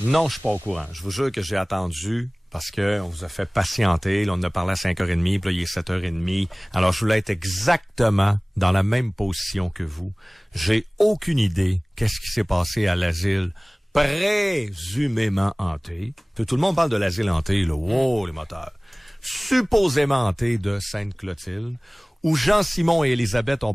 Non, je suis pas au courant. Je vous jure que j'ai attendu parce que on vous a fait patienter. Là, on a parlé à 5h30, puis là, il est 7h30. Alors, je voulais être exactement dans la même position que vous. J'ai aucune idée qu'est-ce qui s'est passé à l'asile présumément hanté. Tout le monde parle de l'asile hanté, là. Wow, les moteurs. Supposément hanté de Sainte-Clotilde, où Jean-Simon et Elisabeth ont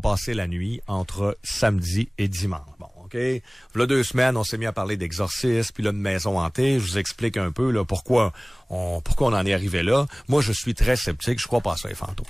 passé la nuit entre samedi et dimanche. Bon, OK? Là, deux semaines, on s'est mis à parler d'exorcisme, puis là, de maison hantée. Je vous explique un peu là, pourquoi, on, pourquoi on en est arrivé là. Moi, je suis très sceptique. Je crois pas à ça, les fantômes.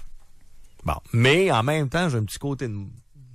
Bon. Mais en même temps, j'ai un petit côté de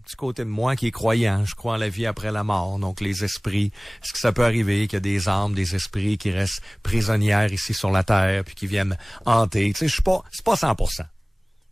petit côté de moi qui est croyant. Je crois en la vie après la mort. Donc, les esprits. Est-ce que ça peut arriver qu'il y a des âmes, des esprits qui restent prisonnières ici sur la terre, puis qui viennent hanter? Tu sais, je suis pas, c'est pas 100%.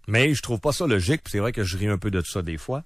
Mais je trouve pas ça logique, puis c'est vrai que je ris un peu de ça des fois.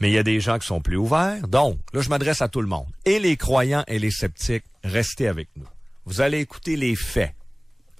Mais il y a des gens qui sont plus ouverts. Donc, là, je m'adresse à tout le monde. Et les croyants et les sceptiques, restez avec nous. Vous allez écouter les faits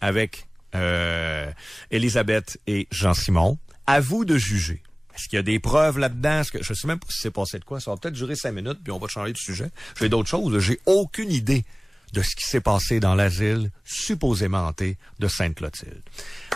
avec euh, Elisabeth et Jean-Simon. À vous de juger. Est-ce qu'il y a des preuves là-dedans? Est-ce que, je sais même pas si c'est passé de quoi. Ça va peut-être durer cinq minutes, puis on va changer de sujet. J'ai d'autres choses. J'ai aucune idée de ce qui s'est passé dans l'asile supposément hanté de Sainte-Clotilde.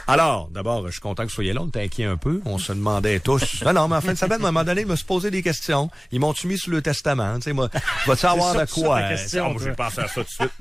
Alors, d'abord, je suis content que vous soyez là. On était inquiets un peu. On se demandait tous. Non, non, mais en fin de semaine, à un moment donné, ils me se poser des questions. Ils m'ont-tu mis sous le testament? Tu sais, moi, vas-tu avoir de quoi? Ah, j'ai pensé à ça tout de suite.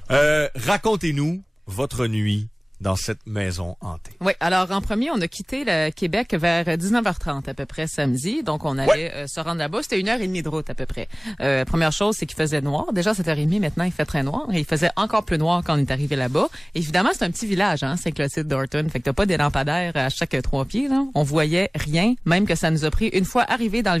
Euh, racontez-nous votre nuit dans cette maison hantée. Oui, alors en premier, on a quitté le Québec vers 19h30 à peu près samedi. Donc on allait euh, se rendre là-bas. C'était une heure et demie de route à peu près. Euh, première chose, c'est qu'il faisait noir. Déjà, 7h30, maintenant il fait très noir. Et il faisait encore plus noir quand on est arrivé là-bas. Évidemment, c'est un petit village, hein, Saint-Clotilde d'Orton. Fait que t'as pas des lampadaires à chaque trois pieds. Là. On voyait rien, même que ça nous a pris, une fois arrivé dans le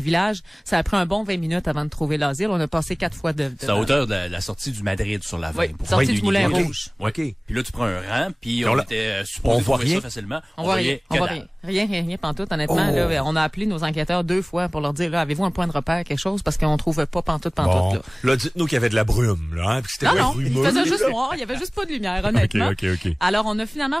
village, ça a pris un bon 20 minutes avant de trouver l'asile. On a passé quatre fois de... de C'est à hauteur de la, la sortie du Madrid sur la 20. Oui, pour sortie du Moulin. Rouge. OK. Puis là, tu prends un rang, puis on on, était euh, supposé on voit rien? ça facilement. On voit rien. voyait On voit rien. Rien, rien, rien, pantoute. Honnêtement, Oh. là, on a appelé nos enquêteurs deux fois pour leur dire, là, avez-vous un point de repère, quelque chose, parce qu'on trouve pas pantoute, pantoute, Bon. là. Là, dites-nous qu'il y avait de la brume, là, hein, puis c'était Non, non, il faisait juste noir. Il y avait juste pas de lumière, honnêtement. OK, OK, OK. Alors, on a finalement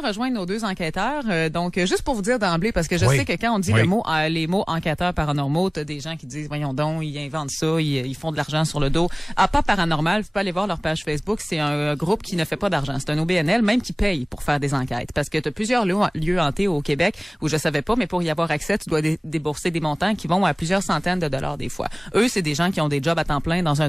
rejoint nos deux enquêteurs. Euh, donc, euh, juste pour vous dire d'emblée, parce que je Oui. sais que quand on dit Oui. le mot, euh, les mots enquêteurs paranormaux, t'as des gens qui disent, voyons donc, ils inventent ça, ils, ils font de l'argent sur le dos. Ah, pas paranormal, vous pouvez aller voir leur page Facebook. C'est un euh, groupe qui ne fait pas d'argent. C'est un OBNL, même qui paye pour faire des enquêtes. Parce que t'as plusieurs lieux, lieux hantés au Québec où je savais pas, mais pour y avoir accès, tu dois dé- débourser des montants qui vont à plusieurs centaines de dollars des fois. Eux, c'est des gens qui ont des jobs à temps plein dans un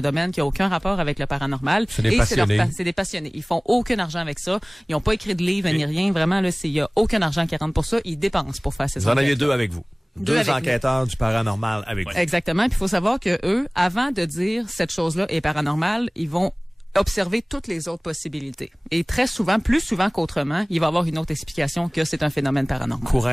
domaine qui a aucun rapport avec le paranormal. C'est des pa- des passionnés. Ils font aucun argent avec ça. Ils ont pas écrit de livre ni rien. Vraiment, là, il y a aucun argent qui rentre pour ça. Ils dépensent pour faire ces Vous en enquêtes. deux avec vous. Deux enquêteurs du paranormal avec vous. Exactement. Puis il faut savoir que eux, avant de dire cette chose-là est paranormale, ils vont observer toutes les autres possibilités. Et très souvent, plus souvent qu'autrement, il va y avoir une autre explication que c'est un phénomène paranormal. Courant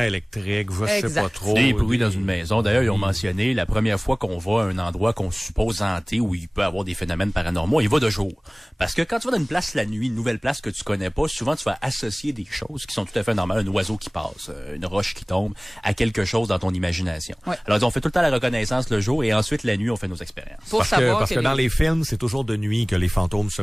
électrique, je sais Exact. pas trop. Des bruits dans une maison. D'ailleurs, ils ont mentionné la première fois qu'on va à un endroit qu'on suppose hanté où il peut avoir des phénomènes paranormaux, il va de jour. Parce que quand tu vas dans une place la nuit, une nouvelle place que tu connais pas, souvent tu vas associer des choses qui sont tout à fait normales, un oiseau qui passe, euh, une roche qui tombe, à quelque chose dans ton imagination. Ouais. Alors on fait tout le temps la reconnaissance le jour et ensuite la nuit on fait nos expériences. Pour Parce que, savoir parce que les- dans les films, c'est toujours de nuit que les fantômes se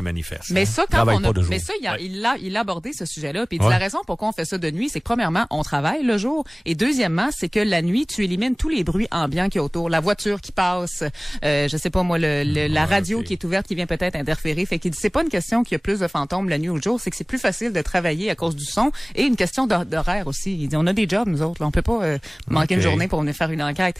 manifestent. Mais hein. ça, quand on a, mais ça, il a, Ouais. il a, il a abordé ce sujet-là. Puis il dit Ouais. la raison pourquoi on fait ça de nuit, c'est que premièrement, on travaille le jour, et deuxièmement, c'est que la nuit, tu élimines tous les bruits ambiants qui y a autour, la voiture qui passe, euh, je sais pas moi, le, le- la radio qui est ouverte qui vient peut-être interférer. Fait qu'il dit c'est pas une question qu'il y a plus de fantômes la nuit ou le jour, c'est que c'est plus facile de travailler à cause du son et une question d'hor- d'horaire aussi. Il dit on a des jobs nous autres, là, on peut pas euh, manquer une journée pour venir faire une enquête.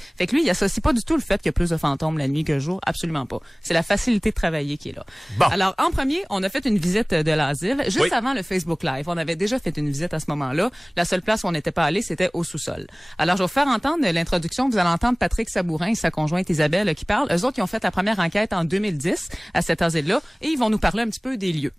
Fait que lui, il associe pas du tout le fait qu'il y a plus de fantômes la nuit que le jour, absolument pas. C'est la facilité de travailler qui est là. Bon. Alors, en premier, on a fait une visite de l'asile juste Oui. avant le Facebook Live. On avait déjà fait une visite à ce moment-là. La seule place où on n'était pas allé, c'était au sous-sol. Alors, je vais vous faire entendre l'introduction. Vous allez entendre Patrick Sabourin et sa conjointe Isabelle qui parlent. Eux autres, ils ont fait la première enquête en 2010 à cet asile-là et ils vont nous parler un petit peu des lieux.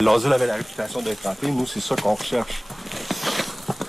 L'asile avait la réputation d'être hanté. Nous, c'est ça qu'on recherche.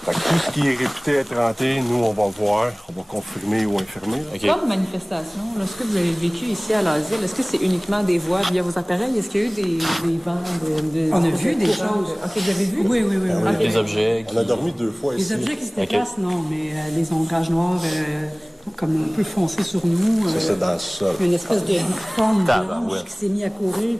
Fait que tout ce qui est réputé être hanté, nous, on va voir, on va confirmer ou infirmer. là. Comme manifestation, ce que vous avez vécu ici à l'asile, est-ce que c'est uniquement des voix via vos appareils? Est-ce qu'il y a eu des, des vents de, On a vu des choses? OK, vous avez vu? Oui, oui, oui. oui. Des objets On a dormi deux fois Les ici. objets qui se déplacent, non, mais euh, les ombrages noirs, euh, comme un peu foncés sur nous. Ça, euh, c'est dans le sol. une espèce de forme Tabarouette. blanche qui s'est mis à courir,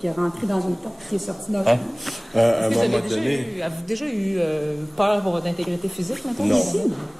qui est rentré dans une porte, qui est sorti dans Hein? Euh, à un moment déjà donné, eu, avez-vous déjà eu euh, peur pour votre intégrité physique, maintenant? non. Ici?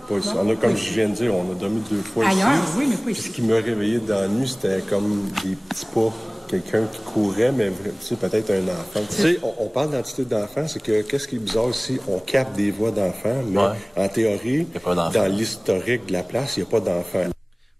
Pas ici. On a, comme je viens de dire, on a dormi deux fois Ailleurs, ici. oui, mais pas Puis ici. Ce qui m'a réveillé dans la nuit, c'était comme des petits pas quelqu'un qui courait, mais tu sais, peut-être un enfant. Tu sais, on, on parle d'identité d'enfant, c'est que qu'est-ce qui est bizarre ici, on capte des voix d'enfants, mais Ouais. en théorie, dans l'historique de la place, il n'y a pas d'enfants.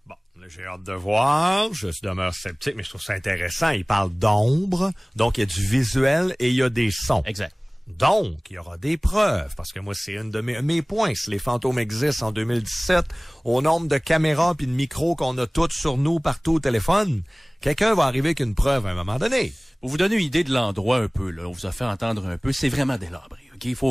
Bon, là, j'ai hâte de voir. Je demeure sceptique, mais je trouve ça intéressant. Il parle d'ombre, donc il y a du visuel et il y a des sons. Exact. Donc, il y aura des preuves, parce que moi, c'est une de mes, points. Si les fantômes existent en 2017, au nombre de caméras puis de micros qu'on a toutes sur nous partout au téléphone, quelqu'un va arriver avec une preuve à un moment donné. Pour vous donner une idée de l'endroit un peu, là, on vous a fait entendre un peu, c'est vraiment délabré. Ok Il faut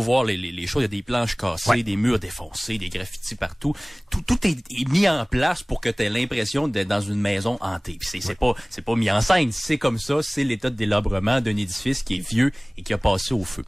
voir les, les, les choses. Il y a des planches cassées, Ouais. des murs défoncés, des graffitis partout. Tout, tout est, est mis en place pour que tu aies l'impression d'être dans une maison hantée. C'est c'est pas c'est pas mis en scène. C'est comme ça. C'est l'état de délabrement d'un édifice qui est vieux et qui a passé au feu.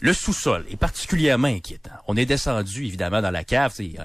Le sous-sol est particulièrement inquiétant. On est descendu évidemment dans la cave, tu sais, euh,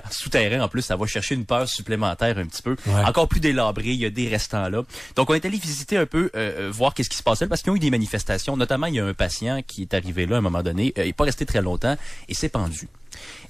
en souterrain en plus, ça va chercher une peur supplémentaire un petit peu. Ouais. Encore plus délabré, il y a des restants là. Donc on est allé visiter un peu, euh, euh, voir qu'est-ce qui se passait là, parce qu'ils ont eu des manifestations. Notamment, il y a un patient qui est arrivé là à un moment donné, euh, il n'est pas resté très longtemps et s'est pendu.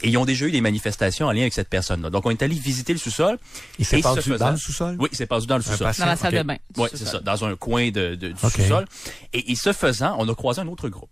Et ils ont déjà eu des manifestations en lien avec cette personne-là. Donc on est allé visiter le sous-sol. Il s'est pendu faisant- dans le sous-sol? Oui, il s'est pendu dans le sous-sol. patient? Dans la salle de bain. Oui, c'est ça, dans un coin de, de- du sous-sol. Et, et ce faisant, on a croisé un autre groupe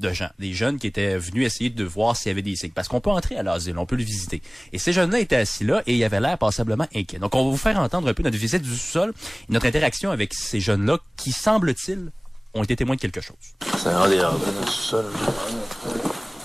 de gens, des jeunes qui étaient venus essayer de voir s'il y avait des signes. Parce qu'on peut entrer à l'asile, on peut le visiter. Et ces jeunes-là étaient assis là et ils avaient l'air passablement inquiets. Donc, on va vous faire entendre un peu notre visite du sous-sol, et notre interaction avec ces jeunes-là qui, semble-t-il, ont été témoins de quelque chose. C'est vraiment délabré dans le sous-sol.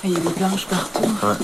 Il y a des planches partout. Ouais.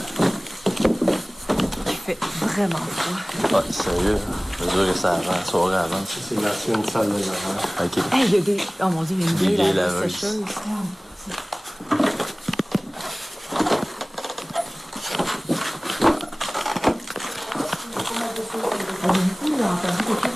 Il fait vraiment froid. Ouais, sérieux. Je veux dire que ça avant, la soirée avant. C'est l'ancienne salle de lavage. OK. Hey, il y a des. Oh mon dieu, il y a une Des vieille vieilles laveuse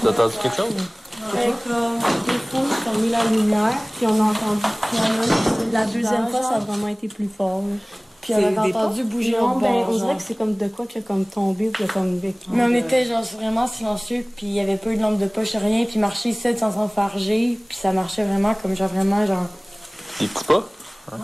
T'as entendu quelque chose? Fait comme des fois, ils ont mis la lumière, puis on a entendu piano. La deuxième fois, ça a vraiment été plus fort. là. Puis on des entendu bouger qui non, ben, bord, on dirait genre. que c'est comme de quoi qui a comme tombé, puis il a comme vécu. Mais on était genre vraiment silencieux, puis il y avait pas eu de lampe de poche, rien, puis marcher ici sans s'enfarger, puis ça marchait vraiment comme genre vraiment genre. Des petits pas? Ah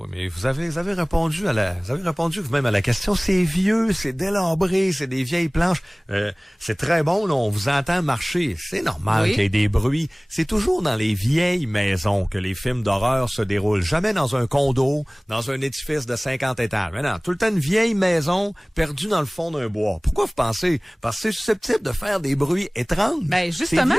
Oui, mais vous avez, vous avez répondu à la, vous avez répondu vous-même à la question. C'est vieux, c'est délabré, c'est des vieilles planches. Euh, c'est très bon, là, on vous entend marcher. C'est normal Oui. qu'il y ait des bruits. C'est toujours dans les vieilles maisons que les films d'horreur se déroulent. Jamais dans un condo, dans un édifice de 50 étages. Mais non, tout le temps une vieille maison perdue dans le fond d'un bois. Pourquoi vous pensez? Parce que c'est susceptible de faire des bruits étranges. Ben justement.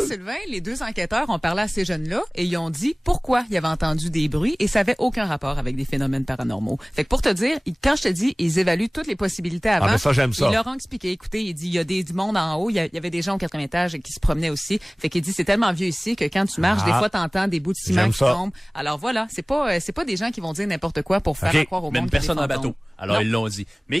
Sylvain, les deux enquêteurs ont parlé à ces jeunes-là et ils ont dit pourquoi ils avaient entendu des bruits et ça avait aucun rapport avec des phénomènes paranormaux. Fait que pour te dire, quand je te dis, ils évaluent toutes les possibilités avant. Ah, mais ça, j'aime ça. Ils leur ont expliqué, écoutez, il dit, il y a des, du monde en haut, il y, a- il y avait des gens au quatrième étage qui se promenaient aussi. Fait qu'il dit, c'est tellement vieux ici que quand tu marches, Ah. des fois, t'entends des bouts de ciment J'aime qui ça. tombent. Alors voilà, c'est pas, euh, c'est pas des gens qui vont dire n'importe quoi pour faire croire au Même monde des personne en bateau. Alors, Non. ils l'ont dit. Mais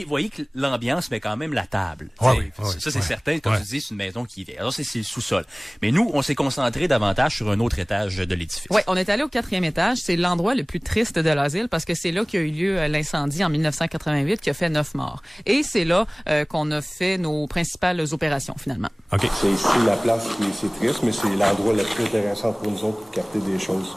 vous voyez que l'ambiance met quand même la table. Ouais, oui, ça, oui, ça, c'est ouais. certain. Comme Ouais. tu dis, c'est une maison qui est vieille. Alors, c'est c'est le sous-sol. Mais nous, on s'est concentré davantage sur un autre étage de l'édifice. Ouais, on est allé au quatrième étage. C'est l'endroit le plus triste de l'asile parce que c'est là qu'a eu lieu euh, l'incendie en 1988 qui a fait neuf morts. Et c'est là euh, qu'on a fait nos principales opérations finalement. OK. C'est ici la place qui est c'est triste, mais c'est l'endroit le plus intéressant pour nous autres pour capter des choses.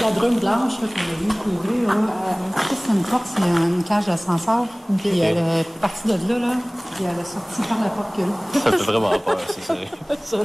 La brume blanche qu'on a vu couvrir, là, euh, c'est une porte, c'est une cage d'ascenseur. Puis elle est partie de là, là, puis elle est sortie par la porte que là. Ça fait vraiment peur, c'est sérieux. Ça, là.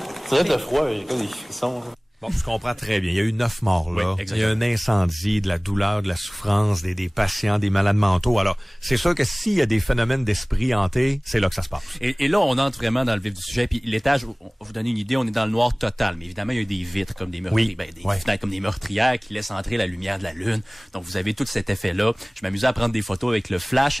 C'est vrai que le froid, j'ai comme des frissons. là. Bon, je comprends très bien. Il y a eu neuf morts là. Oui, Il y a un incendie, de la douleur, de la souffrance, des, des patients, des malades mentaux. Alors, c'est sûr que s'il y a des phénomènes d'esprit hanté, c'est là que ça se passe. Et, et là, on entre vraiment dans le vif du sujet. Puis l'étage, on va vous donner une idée, on est dans le noir total. Mais évidemment, il y a des vitres comme des meurtrières, Oui, ben, des ouais. fenêtres comme des meurtrières qui laissent entrer la lumière de la lune. Donc, vous avez tout cet effet-là. Je m'amusais à prendre des photos avec le flash.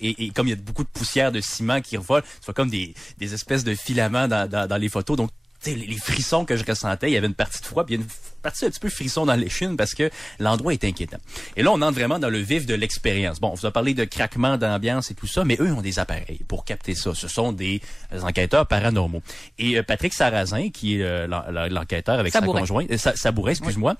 Et, et comme il y a beaucoup de poussière de ciment qui revole, c'est comme des, des espèces de filaments dans, dans, dans les photos. Donc, les, les frissons que je ressentais, il y avait une partie de froid, puis il y a une partie un petit peu frisson dans l'échine parce que l'endroit est inquiétant. Et là, on entre vraiment dans le vif de l'expérience. Bon, on vous a parlé de craquement d'ambiance et tout ça, mais eux ont des appareils pour capter ça. Ce sont des euh, enquêteurs paranormaux. Et euh, Patrick Sarrazin, qui est euh, l'en- l'en- l'enquêteur avec Sabourin. sa conjointe, euh, Sa- Sabourin, excuse-moi,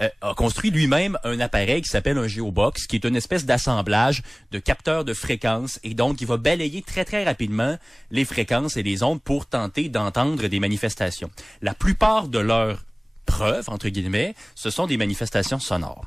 euh, a construit lui-même un appareil qui s'appelle un Geobox, qui est une espèce d'assemblage de capteurs de fréquences et donc il va balayer très très rapidement les fréquences et les ondes pour tenter d'entendre des manifestations. La plupart de leurs preuves, entre guillemets, ce sont des manifestations sonores.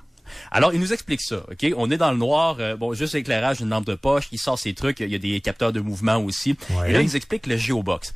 Alors, il nous explique ça, OK? On est dans le noir, euh, bon, juste éclairage, une lampe de poche, il sort ses trucs, il y a des capteurs de mouvement aussi. Ouais. Et là, il nous explique le Geobox.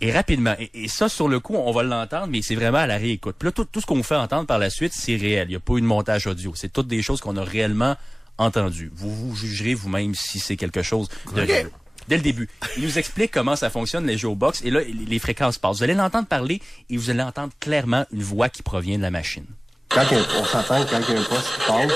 Et rapidement. Et, et ça, sur le coup, on va l'entendre, mais c'est vraiment à la réécoute. Puis là, tout, tout ce qu'on fait entendre par la suite, c'est réel. Il n'y a pas eu de montage audio. C'est toutes des choses qu'on a réellement entendues. Vous vous jugerez vous-même si c'est quelque chose de réel. Dès le début. Il nous explique comment ça fonctionne, les jeux au box. Et là, les fréquences passent. Vous allez l'entendre parler et vous allez entendre clairement une voix qui provient de la machine. Quand on s'entend que quand il y a un poste qui passe,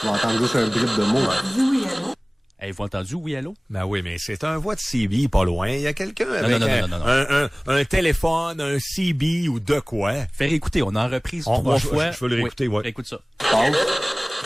tu vas entendre juste un bride de mots. hein. Avez-vous entendu oui, allô? Ben oui, mais c'est un voix de CB pas loin. Il y a quelqu'un avec non, non, un, non, non, non. Un, un- un téléphone, un CB ou de quoi? Faire écouter. On a en reprise On- trois fois. je veux le réécouter, ouais. Écoute ça. Passe,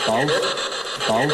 passe, passe.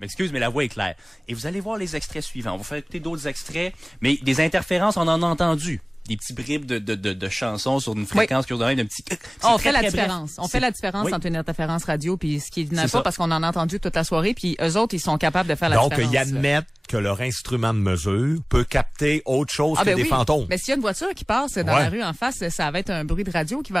M'excuse, mais la voix est claire. Et vous allez voir les extraits suivants. On va faire écouter d'autres extraits, mais des interférences, on en a entendu. Des petits bribes de, de, de, de chansons sur une fréquence qui ont même un petit... On très, fait la différence. On fait la différence entre une interférence radio puis ce qui n'est pas ça. parce qu'on en a entendu toute la soirée puis eux autres ils sont capables de faire la Donc, différence. ils admettent que leur instrument de mesure peut capter autre chose Ah que ben des oui. fantômes. Mais s'il y a une voiture qui passe dans Ouais. la rue en face, ça va être un bruit de radio qui va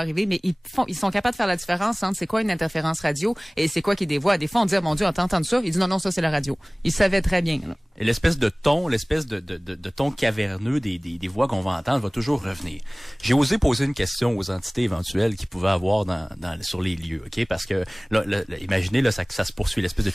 arriver, mais ils font, ils sont capables de faire la différence entre c'est quoi une interférence radio et c'est quoi qui des voix. Des fois, on dit, Ah, mon Dieu, on t'a entendu ça? Ils disent, non, non, ça, c'est la radio. Ils savaient très bien, là. Et l'espèce de ton, l'espèce de, de, de, de ton caverneux des, des, des voix qu'on va entendre va toujours revenir. J'ai osé poser une question aux entités éventuelles qu'ils pouvaient avoir dans, dans, sur les lieux, OK? Parce que, là, là, imaginez, là, ça, ça se poursuit, l'espèce de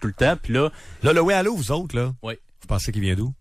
tout le temps, puis là, Là, le oui, allô, vous autres, là. Oui. Vous pensez qu'il vient d'où?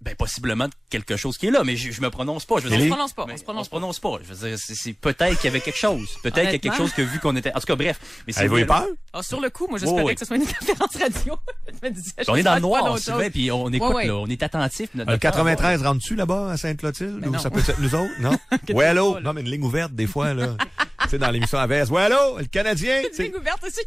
Ben, possiblement quelque chose qui est là, mais je, je me prononce pas. Je veux On dire, se prononce pas, on se prononce on se prononce pas. Je veux dire, c'est, c'est peut-être qu'il y avait quelque chose. Peut-être qu'il y a quelque chose que vu qu'on était, en tout cas, bref. Mais c'est Avez-vous eu peur? Ah, sur le coup, moi, j'espérais Oh, oui. que ce soit une interférence radio. je me disais, on est dans le pas noir, vrai, puis on écoute, ouais. là, on est attentif. notre- Le notre- 93 rentre-tu là-bas à Sainte-Clotilde? Mais Ou ça peut être nous autres? Non? oui, allô? Non, mais une ligne ouverte, des fois, là. tu sais, dans l'émission AVS. Oui, allô? Le Canadien? Ligne ouverte aussi,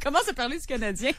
commence à parler du Canadien.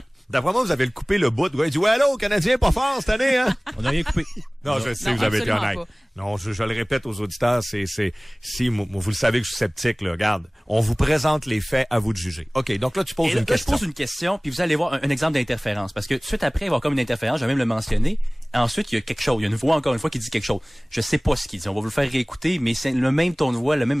D'après moi, vous avez le coupé le bout. Ouais, il dit, oui, allô? Canadien, pas fort cette année, hein? On a rien coupé. Non, je sais, Non, vous avez été honnête. Non, je, je le répète aux auditeurs, c'est, c'est, si, moi, vous le savez que je suis sceptique, là, regarde. On vous présente les faits, à vous de juger. OK, donc là, tu poses Et une là, je question. pose une question, puis vous allez voir un, un exemple d'interférence. Parce que tout de suite après, il va y avoir comme une interférence, je vais même le mentionner. Ensuite, il y a quelque chose. Il y a une voix, encore une fois, qui dit quelque chose. Je sais pas ce qu'il dit. On va vous le faire réécouter, mais c'est le même ton de voix, le même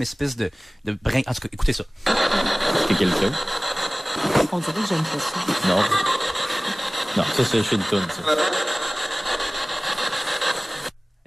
espèce de, de brin. En tout cas, écoutez ça. C'est quelqu'un? On dirait que j'aime pas ça. Non. Non, ça, c'est chez le tune, ça.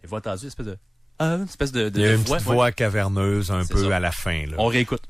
Et vous entendez une espèce de, ah, une espèce de, de, Il y a une voix. petite ouais. caverneuse un peu ça. à la fin, là. On réécoute.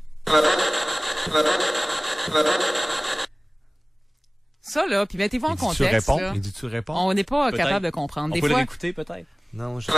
Ça, là, puis mettez-vous en Il dit-tu contexte. réponds? là. Il dit-tu réponds? On n'est pas capable de comprendre. On Des peut fois, réécouter, peut-être? Non, je...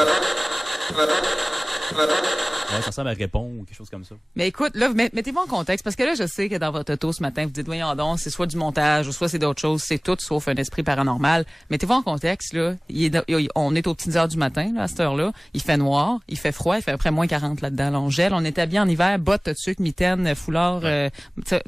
Ouais, ça ressemble à répondre ou quelque chose comme ça. Mais écoute, là, met- mettez-vous en contexte, parce que là, je sais que dans votre auto ce matin, vous dites, voyons donc, c'est soit du montage, ou soit c'est d'autres choses, c'est tout sauf un esprit paranormal. Mettez-vous en contexte, là. Il est, il- on est aux petites heures du matin, là, à cette heure-là. Il fait noir, il fait froid, il fait à peu près moins 40 là-dedans. Là, on gèle, on est habillé en hiver, bottes, tuque, mitaine, foulard, euh,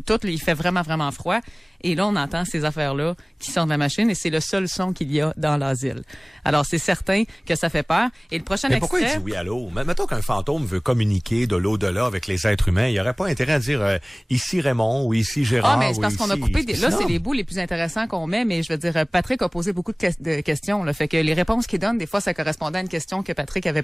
tout, il fait vraiment, vraiment froid. Et là, on entend ces affaires-là qui sortent de la machine, et c'est le seul son qu'il y a dans l'asile. Alors, c'est certain que ça fait peur. Et le prochain Mais pourquoi il dit oui, allô? Mettons qu'un fantôme veut communiquer de l'au-delà avec les êtres humains. Il n'y aurait pas intérêt à dire euh, ici Raymond ou ici Gérard. Ah, mais c'est ou parce qu'on a coupé des... Là, c'est les bouts les plus intéressants qu'on met, mais je veux dire, euh, Patrick a posé beaucoup de, ques- de questions. Là, fait que les réponses qu'il donne, des fois, ça correspondait à une question que Patrick avait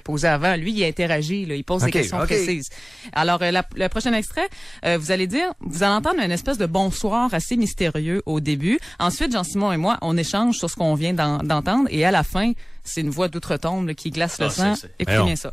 posée avant. Lui, il interagit, là, il pose des questions précises. Alors, euh, la- le prochain extrait, euh, vous allez dire, vous allez entendre une espèce de bonsoir assez mystérieux au début. Ensuite, Jean-Simon et moi, on échange sur ce qu'on vient d'en- d'entendre, et à la fin, c'est une voix d'outre-tombe là, qui glace le Ah, sang. c'est- c'est- Écoutez bien ça.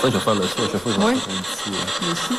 Ça, je vais faire le saut à chaque fois Oui. vais faire un petit, Moi aussi.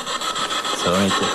Ça va inquiéter.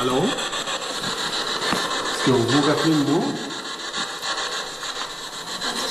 Allô? Est-ce que vous vous rappelez de nous?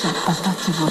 J'ai le papa qui va.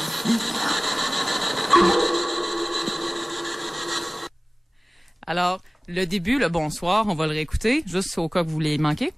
Alors, le début, le bonsoir, on va le réécouter, juste au cas que vous l'ayez manqué.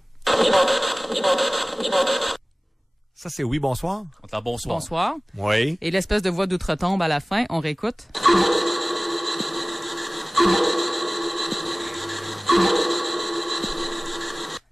Ça, c'est oui, bonsoir? On bonsoir. Bonsoir. Oui. Et l'espèce de voix d'outre-tombe à la fin, on réécoute.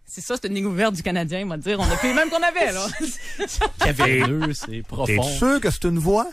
C'est ça, c'est une ligne ouverte du Canadien, il va dire. On a plus les mêmes qu'on avait, là. Caverneux, c'est T'es profond. sûr que c'est une voix?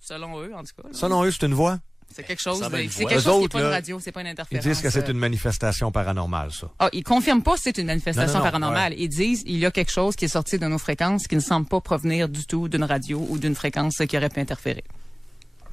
Selon eux, en tout cas. là. Selon eux, c'est une voix? C'est quelque chose, c'est quelque chose qui n'est autres, pas une radio, c'est pas une Ils interférence. disent que c'est euh. une manifestation paranormale, ça. Ah, ils confirment pas que c'est une manifestation Non, non, non, paranormale. Ils disent il y a quelque chose qui est sorti de nos fréquences qui ne semble pas provenir du tout d'une radio ou d'une fréquence qui aurait pu interférer.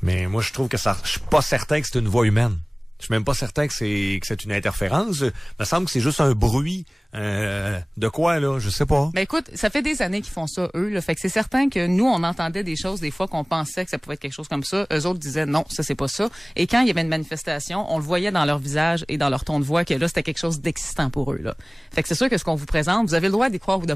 Mais moi, je trouve que ça, je suis pas certain que c'est une voix humaine. Je suis même pas certain que c'est que c'est une interférence. Il me semble que c'est juste un bruit. Euh, de quoi, là? Je sais pas. Ben écoute, ça fait des années qu'ils font ça, eux. Fait que c'est certain que nous, on entendait des choses des fois qu'on pensait que ça pouvait être quelque chose comme ça. Eux autres disaient non, ça c'est pas ça. Et quand il y avait une manifestation, on le voyait dans leur visage et dans leur ton de voix que là, c'était quelque chose d'excitant pour eux. Là. Fait que c'est sûr que ce qu'on vous présente, vous avez le droit d'y croire ou de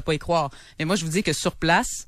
pas y croire. Mais moi, je vous dis que sur place,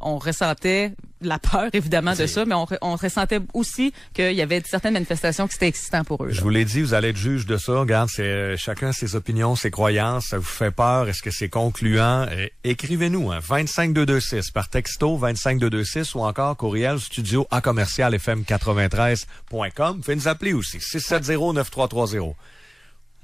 on ressentait la peur, évidemment, de ça, mais on, on ressentait aussi qu'il y avait certaines manifestations qui étaient excitantes pour eux. Je vous l'ai dit, vous allez être juge de ça. Regarde, c'est euh, chacun ses opinions, ses croyances. Ça vous fait peur? Est-ce que c'est concluant? Euh, Écrivez-nous, hein, 25226 par texto 25226 ou encore courriel studio à commercial fm93.com. Vous pouvez nous appeler aussi, 670-9330.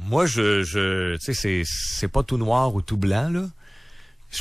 Moi, je, je tu sais, c'est, c'est pas tout noir ou tout blanc, là.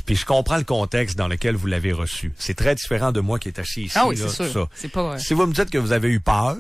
Puis je comprends le contexte dans lequel vous l'avez reçu. C'est très différent de moi qui est assis ici. Ah oui, là, c'est sûr. ça. C'est pas... Si vous me dites que vous avez eu peur,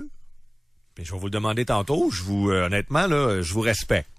puis je vais vous le demander tantôt, je vous euh, honnêtement là, je vous respecte.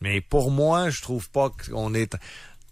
Mais pour moi, je trouve pas qu'on est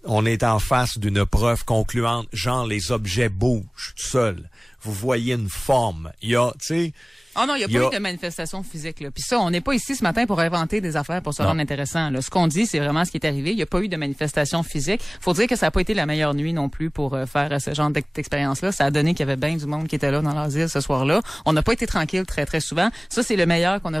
on est en face d'une preuve concluante, genre les objets bougent seuls. Vous voyez une forme. Il y a, tu sais, Ah non, il n'y a y pas a- eu de manifestation physique. Là. Puis ça, on n'est pas ici ce matin pour inventer des affaires pour se Non. rendre intéressant. Là. Ce qu'on dit, c'est vraiment ce qui est arrivé. Il n'y a pas eu de manifestation physique. faut dire que ça n'a pas été la meilleure nuit non plus pour euh, faire euh, ce genre d'ex- d'expérience-là. Ça a donné qu'il y avait bien du monde qui était là dans l'asile ce soir-là. On n'a pas été tranquille très, très souvent. Ça, c'est le meilleur qu'on a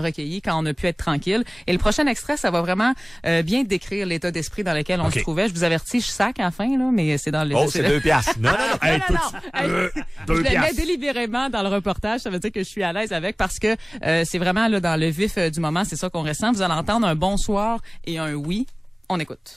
recueilli quand on a pu être tranquille. Et le prochain extrait, ça va vraiment euh, bien décrire l'état d'esprit dans lequel on se trouvait. Je vous avertis, je sac à la fin, là, mais c'est dans le... oh, c'est deux piastres. Non, non, non. Hey, non, non. Hey, je deux délibérément dans le reportage. Ça veut dire que je suis à l'aise avec parce que euh, c'est vraiment là dans le vif euh, du moment. C'est ça qu'on ressent. Vous allez entendre un bonsoir et un oui. On écoute.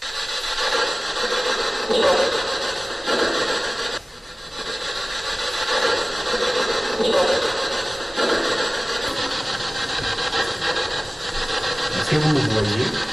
Est-ce que vous me voyez?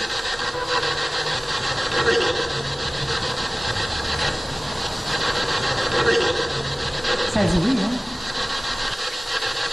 Ça dit oui, hein?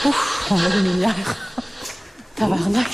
Ouf, on a des lumières. Tabarnak.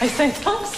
Hey, c'est intense.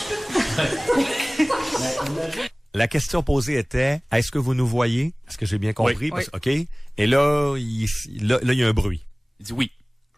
La question posée était est-ce que vous nous voyez? Est-ce que j'ai bien compris? Oui. Parce- OK. Et là, il, là, là, il y a un bruit. Il dit oui.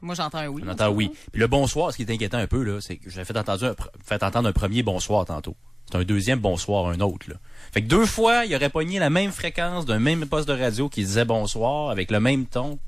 Moi, j'entends un oui. On entend oui. Puis le bonsoir, ce qui est inquiétant un peu, là, c'est que j'avais fait entendre un, pr- fait entendre un premier bonsoir tantôt. C'est un deuxième bonsoir, un autre, là. Fait que deux fois, il aurait pogné la même fréquence d'un même poste de radio qui disait bonsoir avec le même ton.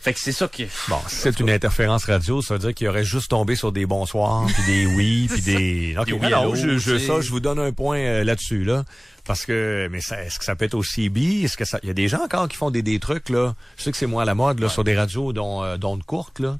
Fait que c'est ça qui. Bon, si c'est une interférence radio, ça veut dire qu'il aurait juste tombé sur des bonsoirs, puis des oui, puis des. Ok, Des oui, allô, je, je, ça, je vous donne un point euh, là-dessus là, parce que, mais ça, est-ce que ça peut être au CB Est-ce que ça, il y a des gens encore qui font des, des trucs là. Je sais que c'est moins à la mode là sur des radios dont euh, d'ondes courtes là.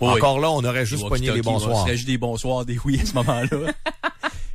Oui. Encore là, on aurait juste pogné les bonsoirs. Il juste des bonsoirs, des oui à ce moment-là. tu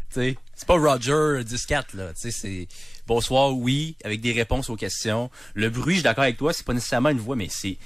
sais, c'est pas Roger 10-4, là. Tu sais, c'est bonsoir, oui, avec des réponses aux questions. Le bruit, je suis d'accord avec toi, c'est pas nécessairement une voix, mais c'est,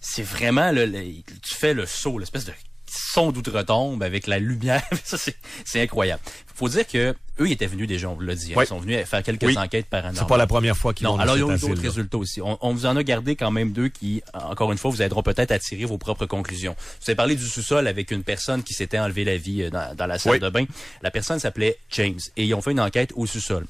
c'est vraiment, le, le- tu fais le saut, l'espèce de son d'outre-tombe avec la lumière. Ça, c'est, c'est incroyable. Faut dire que eux, ils étaient venus déjà, on vous l'a dit. hein. Oui. Ils sont venus faire quelques Oui. enquêtes paranormales. C'est pas la première fois qu'ils dans alors il y a eu d'autres résultats aussi. On, on vous en a gardé quand même deux qui, encore une fois, vous aideront peut-être à tirer vos propres conclusions. Vous avez parlé du sous-sol avec une personne qui s'était enlevé la vie euh, dans, dans la salle Oui. de bain. La personne s'appelait James et ils ont fait une enquête au sous-sol.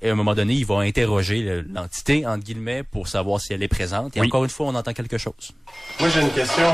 Et à un moment donné, ils vont interroger le- l'entité, entre guillemets, pour savoir si elle est présente. Et Oui. encore une fois, on entend quelque chose. Moi, j'ai une question.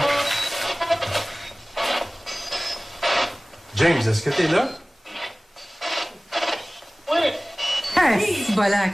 James, est-ce que t'es là? Hey, c'est bolac.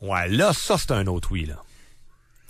Ouais, là, ça c'est un autre oui là.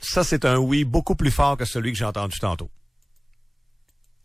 Ça c'est un oui beaucoup plus fort que celui que j'ai entendu tantôt.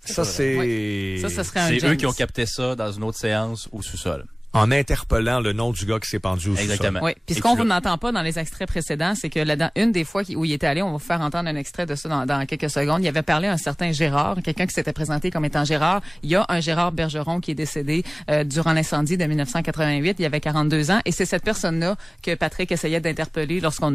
Ça c'est Ça, ça serait un C'est eux James. qui ont capté ça dans une autre séance au sous-sol. En interpellant le nom du gars qui s'est pendu au. Exactement. Oui. Puis ce qu'on vous n'entend pas dans les extraits précédents, c'est que là, dans une des fois où il était allé, on va vous faire entendre un extrait de ça dans, dans quelques secondes. Il avait parlé à un certain Gérard, quelqu'un qui s'était présenté comme étant Gérard. Il y a un Gérard Bergeron qui est décédé euh, durant l'incendie de 1988. Il avait 42 ans et c'est cette personne-là que Patrick essayait d'interpeller lorsqu'on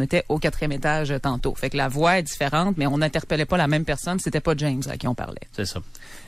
était au quatrième étage euh, tantôt. Fait que la voix est différente, mais on n'interpellait pas la même personne. C'était pas James à qui on parlait. C'est ça.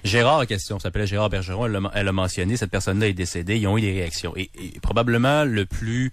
Gérard, en question, s'appelait Gérard Bergeron, elle l'a elle l'a mentionné, cette personne-là est décédée, ils ont eu des réactions. Et, probablement le plus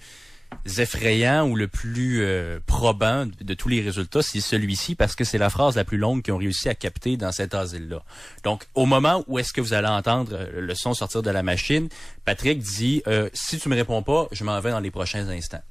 effrayant ou le plus euh, probant de, tous les résultats, c'est celui-ci, parce que c'est la phrase la plus longue qu'ils ont réussi à capter dans cet asile-là. Donc, au moment où est-ce que vous allez entendre euh, le son sortir de la machine, Patrick dit, euh, si tu me réponds pas, je m'en vais dans les prochains instants.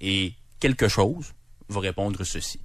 Et quelque chose va répondre ceci.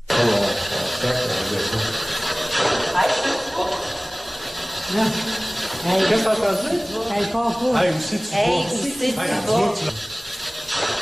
Hey, pas pas. Hey, où c'est tu Hey, vas? où c'est tu Hey, vas? dis-moi que tu vas-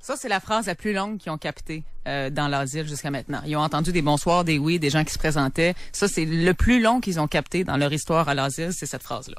Ça, c'est la phrase la plus longue qu'ils ont captée euh, dans l'asile jusqu'à maintenant. Ils ont entendu des bonsoirs, des oui, des gens qui se présentaient. Ça, c'est le plus long qu'ils ont capté dans leur histoire à l'asile, c'est cette phrase-là.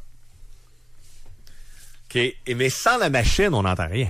OK. Et, mais sans la machine, on n'entend rien.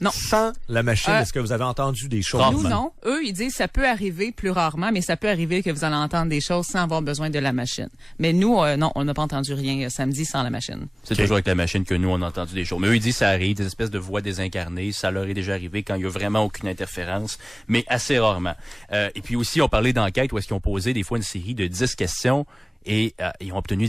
Non. Sans la machine, Euh, est-ce que vous avez entendu des choses? Nous, non. Eux, ils disent ça peut arriver plus rarement, mais ça peut arriver que vous allez entendre des choses sans avoir besoin de la machine. Mais nous, euh, non, on n'a pas entendu rien euh, samedi sans la machine. C'est toujours avec la machine que nous, on a entendu des choses. Mais eux, ils disent que ça arrive, des espèces de voix désincarnées. Ça leur est déjà arrivé quand il y a vraiment aucune interférence, mais assez rarement. Euh, et puis aussi, on parlait d'enquête où est-ce qu'ils ont posé des fois une série de 10 questions et euh, ils ont obtenu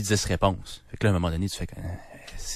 10 réponses. Fait que là, à un moment donné, tu fais que... euh,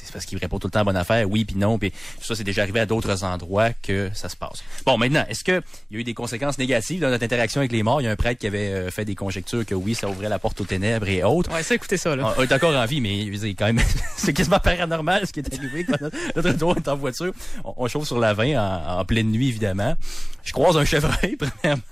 c'est parce qu'ils répondent tout le temps à bonne affaire, oui puis non, puis ça c'est déjà arrivé à d'autres endroits que ça se passe. Bon, maintenant, est-ce que il y a eu des conséquences négatives dans notre interaction avec les morts? Il y a un prêtre qui avait euh, fait des conjectures que oui, ça ouvrait la porte aux ténèbres et autres. Ouais, ça, écoutez ça, là. On, on est encore en vie, mais je veux dire, quand même, c'est quasiment paranormal ce qui est arrivé quand notre, tour est en voiture. On, on chauffe sur la 20 en, en pleine nuit, évidemment. Je croise un chevreuil, premièrement.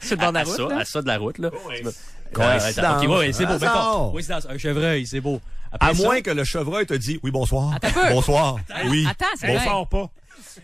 Sur le bord de la À route, ça, là? à ça de la route, là. Coïncidence. Euh, ok, ouais, c'est beau. Mettons, coïncidence, un chevreuil, c'est beau. Après À ça- moins que le chevreuil te dit oui, bonsoir. Attends. Bonsoir. Oui. Attends, c'est Bonsoir pas.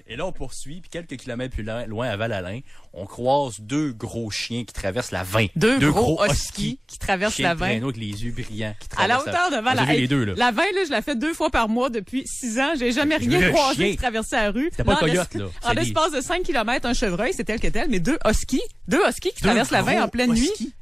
Et là, on poursuit, puis quelques kilomètres plus loin, loin à Val-Alain, on croise deux gros chiens qui traversent la 20. Deux, gros, huskies qui traversent la de 20. traîneau avec les yeux brillants. Qui À la traversent hauteur de On Val a vu les deux, là. La 20, là, je la fais deux fois par mois depuis six ans. J'ai jamais rien croisé chien. qui traversait la rue. C'était pas en coyote, là. En l'espace de 5 km, un chevreuil, c'est tel que tel, mais deux huskies, deux huskies qui Deux traversent la 20 en gros pleine nuit.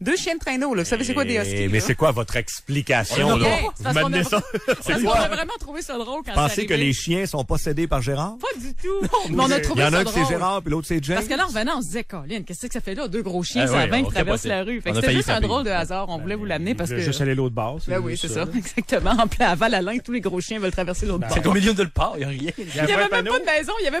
Huskies. Deux chiens de traîneau, là. Vous savez, c'est quoi des huskies? Eh, Mais là? c'est quoi votre explication, là? c'est Vous m'amenez ça? C'est quoi? a vraiment trouvé ça drôle quand c'est Pensez que les chiens sont possédés par Gérard? Pas du tout. mais on a Il trouvé y en a ça un qui c'est drôle. Gérard, puis l'autre c'est James. Parce que là, en revenant, on se disait, Colin, qu'est-ce que ça fait là? Deux gros chiens, Ah c'est à 20 on qui traversent la rue. Fait On que c'était juste un drôle de hasard. On voulait vous l'amener parce que. Juste aller l'autre bord. Ben oui, c'est ça. Exactement. En plein à Val-Alain, tous les gros chiens veulent traverser l'autre C'est bord. au milieu de le port, il y a rien. Il y avait même pas de maison, il y avait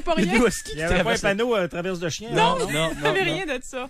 pas Il rien. huskies Il n'y avait pas un panneau à traverse de chien. Non, non, il n'y avait rien de ça.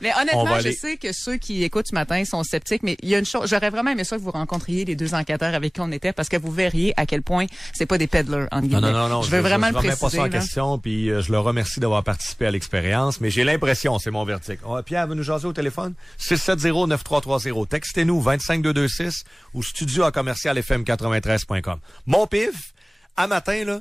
Mais On honnêtement, je aller- sais que ceux qui écoutent ce matin sont sceptiques, mais il y a une chose, j'aurais vraiment aimé ça que vous rencontriez les deux enquêteurs avec qui on était, parce que vous verriez à quel point c'est pas des peddlers, Non, guillemets. non, non, non. Je veux vraiment je, le remets pas préciser. ça en question, puis euh, je le remercie d'avoir participé à l'expérience, mais j'ai l'impression, c'est mon verdict. Oh, Pierre, veut nous jaser au téléphone? 670-9330. Textez-nous 25226 ou studio à commercial fm93.com. Mon pif, à matin, là,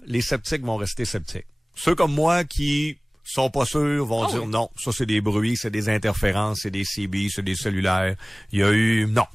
les sceptiques vont rester sceptiques. Ceux comme moi qui sont pas sûrs vont Ah dire oui. non, ça c'est des bruits, c'est des interférences, c'est des CB, c'est des cellulaires. Il y a eu non.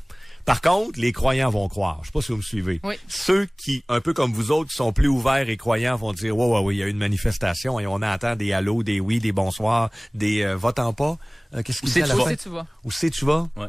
Par contre, les croyants vont croire. Je sais pas si vous me suivez. Oui. Ceux qui, un peu comme vous autres, qui sont plus ouverts et croyants vont dire, ouais, ouais, ouais, il y a eu une manifestation et on attend des hallos, des oui, des bonsoirs, des euh, votants pas. Euh, Qu'est-ce qu'il dit à c'est la tu fin? Tu vas? Où c'est tu vas? Ouais.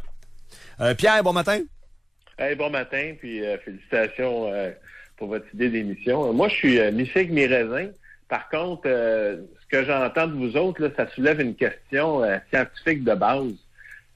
Euh, Pierre, bon matin. Hey, bon matin, puis euh, félicitations euh, pour votre idée d'émission. Moi, je suis euh, mi-figue, mi-raisin. Par contre, euh, que j'entends de vous autres, là, ça soulève une question euh, scientifique de base.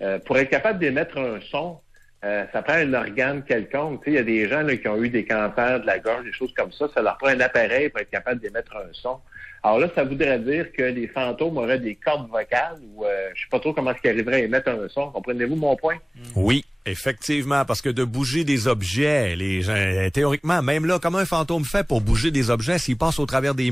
Euh, pour être capable d'émettre un son, euh, ça prend un organe quelconque. Il y a des gens là, qui ont eu des cancers de la gorge, des choses comme ça. Ça leur prend un appareil pour être capable d'émettre un son. Alors là, ça voudrait dire que les fantômes auraient des cordes vocales ou euh, je sais pas trop comment est-ce qu'ils arriveraient à émettre un son. Comprenez-vous mon point? Oui, effectivement, parce que de bouger des objets, les gens, euh, théoriquement, même là, comment un fantôme fait pour bouger des objets s'il passe au travers des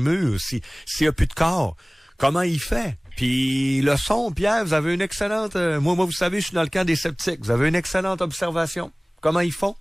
murs, si- s'il n'y a plus de corps? Comment il fait? Puis le son, Pierre, vous avez une excellente... euh, moi, moi, vous savez, je suis dans le camp des sceptiques. Vous avez une excellente observation. Comment ils font?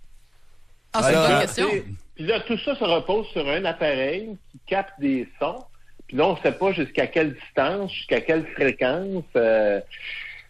Ah, c'est une bonne euh, question. Puis là, tout ça se repose sur un appareil qui capte des sons. Puis là, on ne sait pas jusqu'à quelle distance, jusqu'à quelle fréquence. euh,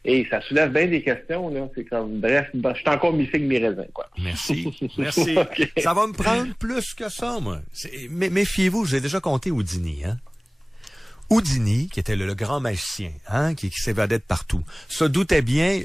et ça soulève bien des questions. là. C'est comme, bref, ben, je suis encore mi-figue, mi-raisin, quoi. Merci. Merci. Ça va me prendre plus que ça, moi. Méfiez-vous, j'ai déjà compté Houdini, hein. Houdini, qui était le, grand magicien, hein, qui, s'évadait de partout, se doutait bien,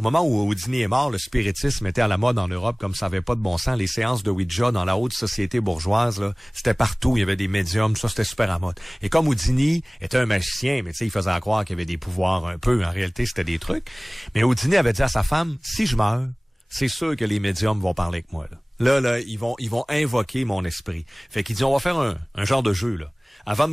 au moment où Houdini est mort, le spiritisme était à la mode en Europe comme ça avait pas de bon sens. Les séances de Ouija dans la haute société bourgeoise, c'était partout. Il y avait des médiums, ça c'était super à mode. Et comme Houdini était un magicien, mais tu il faisait croire qu'il avait des pouvoirs un peu. En réalité, c'était des trucs. Mais Houdini avait dit à sa femme, si je meurs, c'est sûr que les médiums vont parler avec moi. Là, là, là, ils vont, ils vont invoquer mon esprit. Fait qu'il dit, on va faire un, un genre de jeu là. Avant de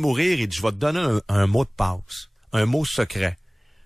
mourir, il dit, je vais te donner un, mot de passe, un mot secret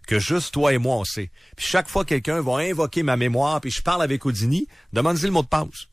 que juste toi et moi on sait. Puis chaque fois que quelqu'un va invoquer ma mémoire, puis je parle avec Houdini, demande-lui le mot de passe.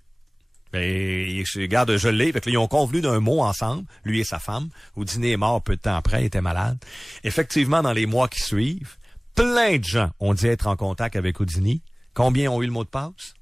Je regarde, je l'ai. Fait que là, ils ont convenu d'un mot ensemble, lui et sa femme. Houdini est mort peu de temps après, il était malade. Effectivement, dans les mois qui suivent, Plein de gens ont dit être en contact avec Houdini. Combien ont eu le mot de passe?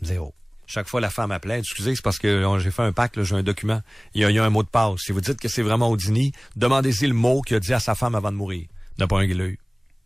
Zéro. Chaque fois, la femme appelait. Excusez, c'est parce que euh, j'ai fait un pacte, j'ai un document. Il y, a, un mot de passe. Si vous dites que c'est vraiment Houdini, demandez-y le mot qu'il a dit à sa femme avant de mourir. Il pas un qu'il.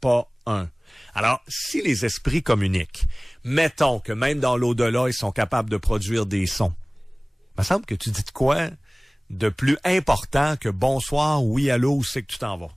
Pas un. Alors, si les esprits communiquent, mettons que même dans l'au-delà, ils sont capables de produire des sons. Il me semble que tu dis de quoi de plus important que bonsoir, oui, allô, où c'est que tu t'en vas?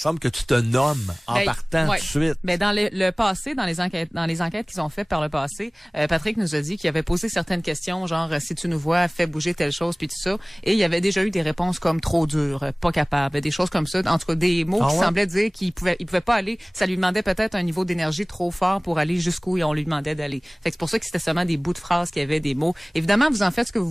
Semble que tu te nommes en Ben, partant ouais. tout de suite. Mais dans le, le passé, dans les enquêtes, dans les enquêtes qu'ils ont faites par le passé, euh, Patrick nous a dit qu'il avait posé certaines questions, genre euh, si tu nous vois, fais bouger telle chose, puis tout ça, et il y avait déjà eu des réponses comme trop dur, euh, pas capable, des choses comme ça, en tout cas des mots Ah qui ouais? semblaient dire qu'il pouvait, il pouvait pas aller. Ça lui demandait peut-être un niveau d'énergie trop fort pour aller jusqu'où on lui demandait d'aller. Fait que c'est pour ça que c'était seulement des bouts de phrases qui avaient des mots. Évidemment, vous en faites ce que vous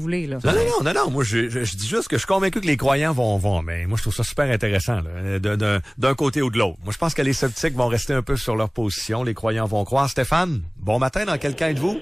voulez là. Non, non, non, non, non. Moi, je, je, je dis juste que je suis convaincu que les croyants vont, vont. Mais moi, je trouve ça super intéressant, là, de- de- d'un côté ou de l'autre. Moi, je pense que les sceptiques vont rester un peu sur leur position. Les croyants vont croire. Stéphane, bon matin. Dans quel camp êtes-vous?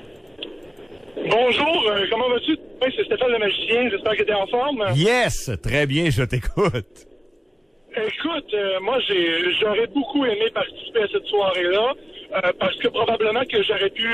Bonjour, euh, comment vas-tu? Oui, c'est Stéphane le magicien, j'espère que tu es en forme. Yes! Très bien, je t'écoute. Écoute, euh, moi j'aurais beaucoup aimé participer à cette soirée-là euh, parce que probablement que j'aurais pu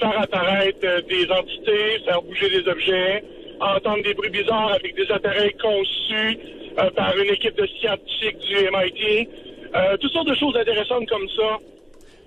faire apparaître des entités, faire bouger des objets, entendre des bruits bizarres avec des appareils conçus euh, par une équipe de scientifiques du MIT, euh, toutes sortes de choses intéressantes comme ça.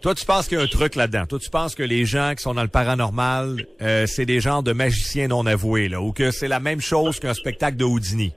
Toi, tu penses qu'il y a un truc là-dedans. Toi, tu penses que les gens qui sont dans le paranormal, euh, c'est des genres de magiciens non avoués, là, ou que c'est la même chose qu'un spectacle de Houdini?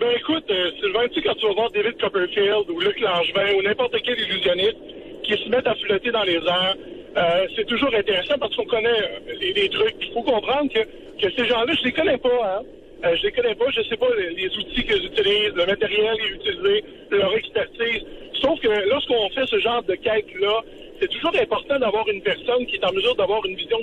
Ben écoute, euh, Sylvain, tu sais, quand tu vas voir David Copperfield ou Luc Langevin ou n'importe quel illusionniste qui se mettent à flotter dans les airs, euh, c'est toujours intéressant parce qu'on connaît les, les trucs. Il faut comprendre que, que ces gens-là, je les connais pas, hein. Je les connais pas, je sais pas les, les outils qu'ils le matériel qu'ils utilisent, leur expertise. Sauf que lorsqu'on fait ce genre de quête-là, c'est toujours important d'avoir une personne qui est en mesure d'avoir une vision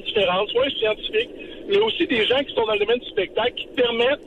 différente, soit un scientifique, mais aussi des gens qui sont dans le domaine du spectacle, qui permettent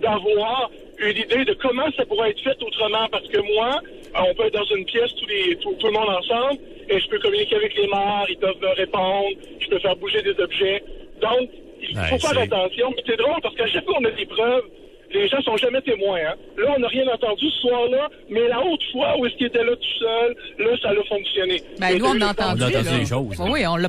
d'avoir une idée de comment ça pourrait être fait autrement. Parce que moi, on peut être dans une pièce, tous les, tout, tout le monde ensemble, et je peux communiquer avec les morts, ils peuvent me répondre, je peux faire bouger des objets. Donc, il Ouais, faut faire attention. C'est drôle parce qu'à chaque fois qu'on a des preuves, les gens sont jamais témoins. Hein. Là, on n'a rien entendu ce soir-là, mais la autre fois où est-ce qu'il était là tout seul, là, ça a fonctionné. Ben, nous, on a entendu. On a entendu là. des choses, Oui, on l'a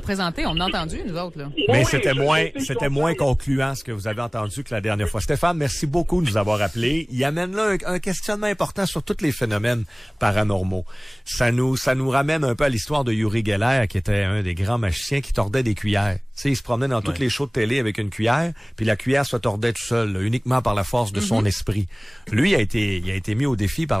présenté, on a entendu, nous autres, là. Mais Oui, c'était moins, c'était moins concluant ce que vous avez entendu que la dernière fois. Stéphane, merci beaucoup de nous avoir appelés. Il amène là un, un questionnement important sur tous les phénomènes paranormaux. Ça nous, ça nous ramène un peu à l'histoire de Yuri Geller, qui était un des grands magiciens qui tordait des cuillères. Sais, il se promenait dans toutes les shows de télé avec une cuillère, puis la cuillère se tordait tout seul, là, uniquement par la force de son esprit. Lui a été, il a été mis au défi par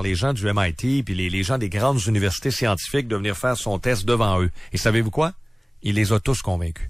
les gens du MIT, puis les, les gens des grandes universités scientifiques de venir faire son test devant eux. Et savez-vous quoi? Il les a tous convaincus.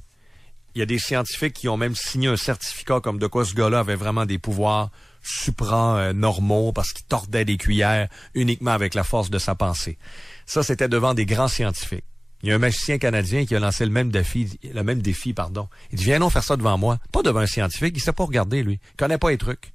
Il y a des scientifiques qui ont même signé un certificat comme de quoi ce gars-là avait vraiment des pouvoirs supra-normaux parce qu'il tordait des cuillères uniquement avec la force de sa pensée. Ça, c'était devant des grands scientifiques. Il y a un magicien canadien qui a lancé le même défi, le même défi, pardon. Il dit, viens non faire ça devant moi. Pas devant un scientifique, il sait pas regarder, lui. Il connaît pas les trucs.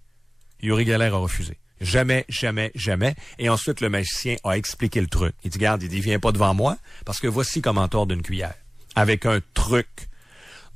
Yuri Geller a refusé. Jamais, jamais, jamais. Et ensuite, le magicien a expliqué le truc. Il dit, garde, il dit, viens pas devant moi, parce que voici comment tordre une cuillère. Avec un truc.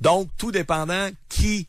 Donc, tout dépendant qui,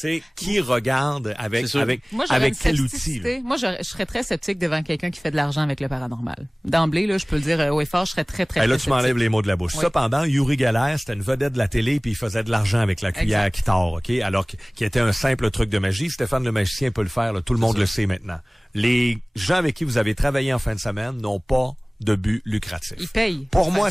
sais, qui regarde avec, avec, Moi, avec quel outil. là? Moi, j'aurais- je serais très sceptique devant quelqu'un qui fait de l'argent avec le paranormal. D'emblée, là, je peux le dire euh, haut et fort, je serais très, très, Hey, là, très tu m'enlèves les mots de la bouche. Oui. Cependant, Yuri Geller, c'était une vedette de la télé, puis il faisait de l'argent avec la cuillère Exact. qui tord, OK? Alors qu- qui était un simple truc de magie. Stéphane le magicien peut le faire, là. tout le monde le sait maintenant. Les gens avec qui vous avez travaillé en fin de semaine n'ont pas de but lucratif. Ils payent. Pour moi,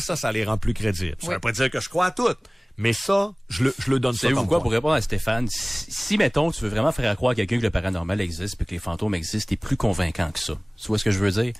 ça, ça les rend plus crédibles. Ça Oui. veut pas dire que je crois à tout, mais ça, je le, je le donne ça Savez-vous comme quoi, quoi. pour répondre à Stéphane, si, si, mettons, tu veux vraiment faire croire à quelqu'un que le paranormal existe puis que les fantômes existent, t'es plus convaincant que ça. Tu vois ce que je veux dire?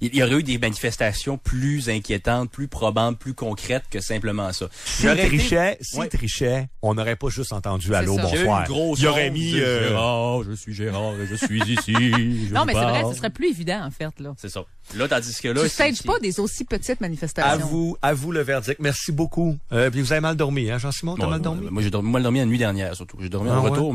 Il y aurait eu des manifestations plus inquiétantes, plus probantes, plus concrètes que simplement ça. S'il été- trichait, Ouais. trichait, on n'aurait pas juste entendu allô, ça. Bonsoir. Il aurait mis, euh, Gérard, je suis Gérard et je suis ici. je Non, mais c'est vrai, ce serait plus évident, en fait, là. C'est ça. Là, tandis que là, tu stages pas des aussi petites manifestations. à vous, à vous le verdict. Merci beaucoup. Euh, puis vous avez mal dormi, hein, Jean-Simon? T'as Ouais, mal dormi? ouais, Moi, j'ai dormi, moi, dormi la nuit dernière, surtout. J'ai dormi Ah en ouais? retour,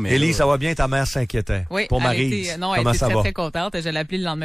mais. Élise, là- ça va bien? Ta mère s'inquiétait. Oui, Pour été- non, elle Comment était ça très, contente. Je l'ai appelée le lendemain